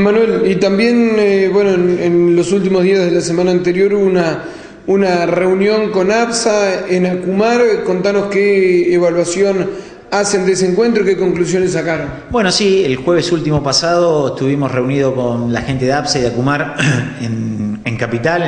Manuel, y también, eh, bueno, en, los últimos días de la semana anterior hubo una, una reunión con APSA en Acumar. Contanos qué evaluación hacen de ese encuentro y qué conclusiones sacaron. Bueno, sí, el jueves último pasado estuvimos reunidos con la gente de APSA y de Acumar en, Capital,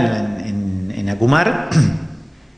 en, en Acumar.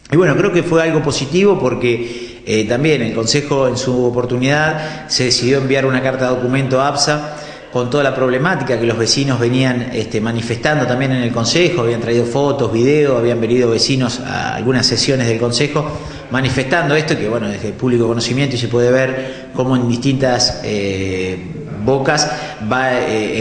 Y bueno, creo que fue algo positivo porque eh, también el Consejo en su oportunidad se decidió enviar una carta de documento a APSA con toda la problemática que los vecinos venían este, manifestando también en el Consejo, habían traído fotos, videos, habían venido vecinos a algunas sesiones del Consejo manifestando esto, que bueno, desde el público conocimiento y se puede ver cómo en distintas eh, bocas va eh,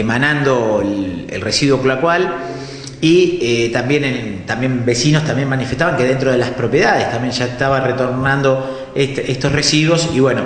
emanando el, residuo cloacual y eh, también, también vecinos también manifestaban que dentro de las propiedades también ya estaba retornando este, estos residuos y bueno,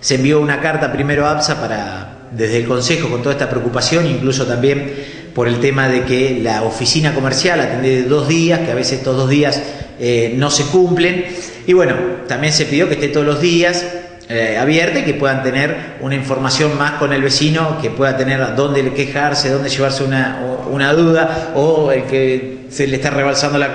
se envió una carta primero a APSA para, desde el Consejo con toda esta preocupación, incluso también por el tema de que la oficina comercial atiende dos días, que a veces estos dos días eh, no se cumplen y bueno, también se pidió que esté todos los días eh, abierta y que puedan tener una información más con el vecino, que pueda tener dónde quejarse, dónde llevarse una, duda, o el que se le está rebalsando la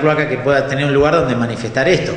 cloaca, que pueda tener un lugar donde manifestar esto.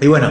Y bueno,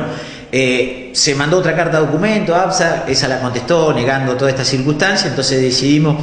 eh, se mandó otra carta de documento, APSA, esa la contestó negando toda esta circunstancia, entonces decidimos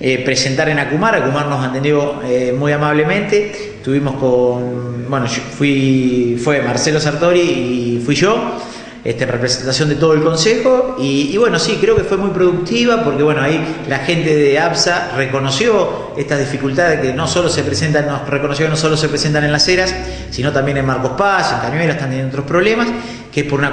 eh, presentar en Acumar, Acumar nos atendió eh, muy amablemente, estuvimos con, bueno, fui, fue Marcelo Sartori y fui yo, este, en representación de todo el Consejo y, bueno, sí, creo que fue muy productiva porque bueno, ahí la gente de APSA reconoció estas dificultades que no solo se presentan, nos reconoció que no solo se presentan en las eras, sino también en Marcos Paz, en Cañuelas están teniendo otros problemas, que es por una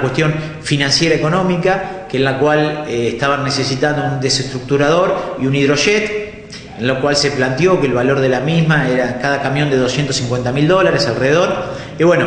cuestión financiera económica, que en la cual eh, estaban necesitando un desestructurador y un hidrojet, en lo cual se planteó que el valor de la misma era cada camión de 250 mil dólares alrededor. Y bueno,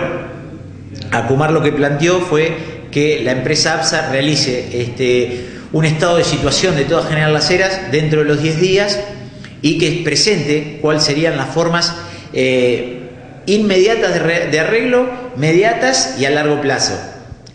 Acumar lo que planteó fue que la empresa APSA realice este, un estado de situación de todas General Las Heras dentro de los 10 días y que presente cuáles serían las formas eh, inmediatas de, arreglo, mediatas y a largo plazo.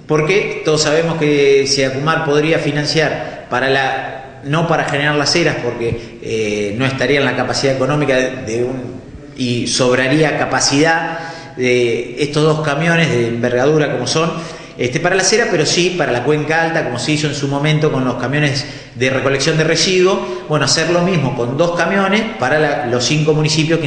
Porque todos sabemos que si Acumar podría financiar para la, no para generar las eras, porque eh, no estaría en la capacidad económica de un, y sobraría capacidad de estos dos camiones de envergadura como son, este, para la acera, pero sí para la cuenca alta, como se hizo en su momento con los camiones de recolección de residuos, bueno, hacer lo mismo con dos camiones para los cinco municipios que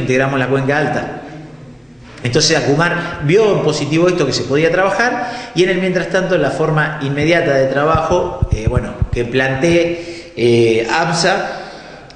integramos la cuenca alta. Entonces Acumar vio en positivo esto que se podía trabajar y en el mientras tanto la forma inmediata de trabajo, eh, bueno, que plantee eh, AMSA,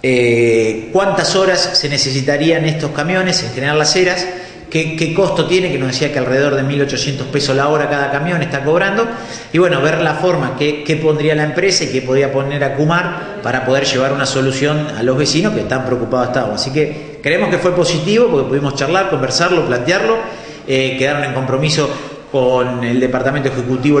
eh, cuántas horas se necesitarían estos camiones en general las eras, qué, costo tiene, que nos decía que alrededor de 1.800 pesos la hora cada camión está cobrando, y bueno, ver la forma que, pondría la empresa y qué podría poner a Cumar para poder llevar una solución a los vecinos que están preocupados estaban. Así que creemos que fue positivo porque pudimos charlar, conversarlo, plantearlo, eh, quedaron en compromiso con el departamento ejecutivo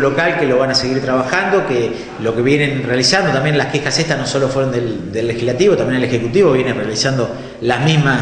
local que lo van a seguir trabajando, que lo que vienen realizando, también las quejas estas no solo fueron del, legislativo, también el ejecutivo viene realizando las mismas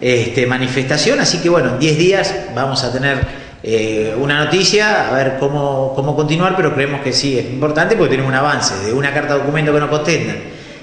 este, manifestación, así que bueno, en 10 días vamos a tener eh, una noticia, a ver cómo, cómo continuar, pero creemos que sí, es importante porque tenemos un avance de una carta documento que nos contestan,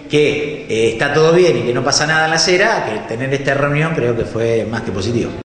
que eh, está todo bien y que no pasa nada en la acera, que tener esta reunión creo que fue más que positivo.